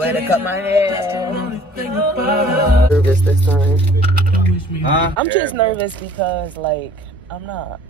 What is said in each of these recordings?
way to cut my hair. Nervous this time. Huh? I'm just nervous because like I'm not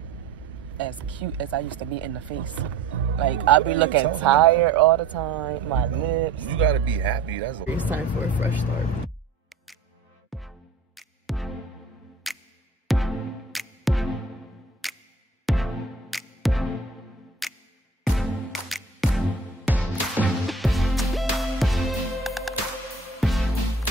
as cute as I used to be in the face. Like I be looking tired all the time. My lips. You gotta be happy. That's a It's time for a fresh start.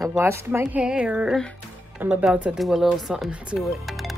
I washed my hair. I'm about to do a little something to it.